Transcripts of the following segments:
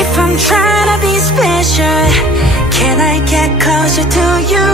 If I'm trying to be special Can I get closer to you?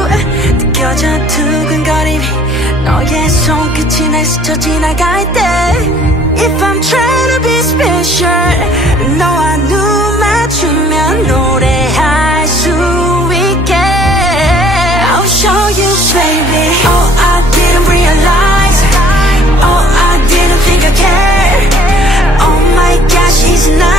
느껴져 두근거림.이 너의 손끝이 날 스쳐 지나갈 때 If I'm trying to be special No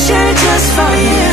I just for you.